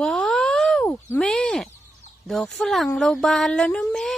ว้าว แม่ ดอกฝรั่งเราบานแล้วนะแม่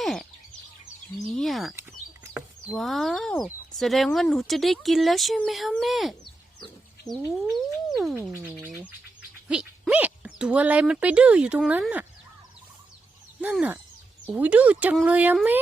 เนี่ย ว้าว แสดงว่าหนูจะได้กินแล้วใช่ไหมคะแม่โอ้เฮ้ยแม่ตัวอะไรมันไปดื้ออยู่ตรงนั้นน่ะ นั่นน่ะอุ้ยดื้อจังเลยอะแม่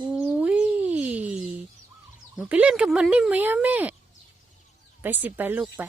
อุ้ยหนูไปเล่นกับมันได้ไหมอะแม่ ไปสิไปลูกไป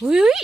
เฮ้ย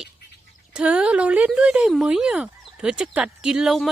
เธอเราเล่นด้วยได้ไหมอะ เธอจะกัดกินเราไหม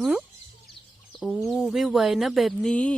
ฮึโอ้ไม่ไหวนะแบบนี้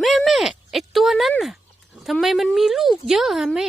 แม่แม่ไอตัวนั้นน่ะทำไมมันมีลูกเยอะอะแม่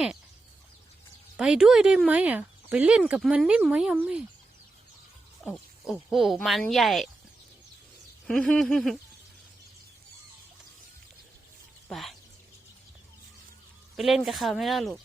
ไปด้วยได้ไหมอะ ไปเล่นกับมันได้ไหมอะแม่โอ้โอ้โหมันใหญ่ไปไปเล่นกับเขาไหมล่ะลูก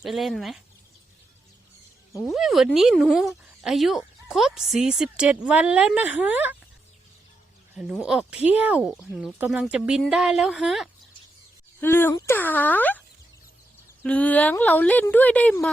ไปเล่นไหม อุ้ยวันนี้หนู อายุครบสี่สิบเจ็ดวันแล้วนะฮะ หนูออกเที่ยว หนูกำลังจะบินได้แล้วฮะ เหลืองจ๋า เหลืองเราเล่นด้วยได้ไหม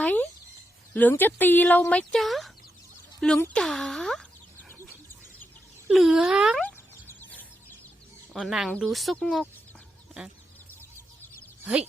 เหลืองจะตีเราไหมจ๊ะ เหลืองจ๋า เหลืองอ๋อนางดูซุกงก เฮ้ย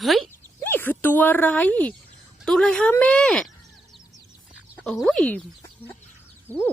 เฮ้ย นี่คือตัวอะไร ตัวอะไรฮะแม่ โอ้ยโอ้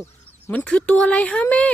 มันคือตัวอะไรฮะแม่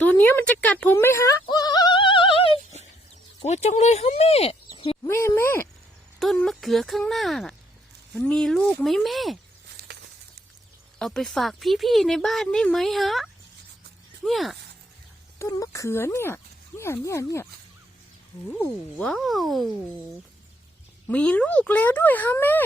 ตัวเนี้ยมันจะกัดผมไหมฮะโอ้ยกลัวจังเลยฮะแม่ แม่แม่ ต้นมะเขือข้างหน้าน่ะ มันมีลูกไหมแม่ เอาไปฝากพี่ๆในบ้านได้ไหมฮะ เนี่ย ต้นมะเขือเนี่ย เนี่ยเนี่ยเนี่ยโอ้ว้าว มีลูกแล้วด้วยฮะแม่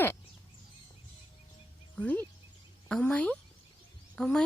เฮ้ยเอาไหม เอาไหม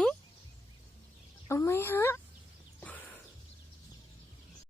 เอาไหมฮะ